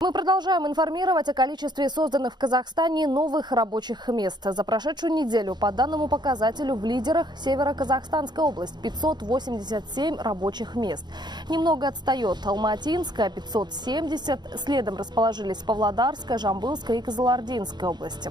Мы продолжаем информировать о количестве созданных в Казахстане новых рабочих мест. За прошедшую неделю по данному показателю в лидерах Северо-Казахстанская область 587 рабочих мест. Немного отстает Алматинская 570, следом расположились Павлодарская, Жамбылская и Казалардинская области.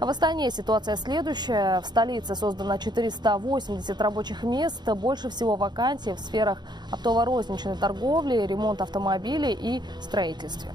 В Астане ситуация следующая. В столице создано 480 рабочих мест. Больше всего вакансий в сферах оптово-розничной торговли, ремонт автомобилей и строительстве.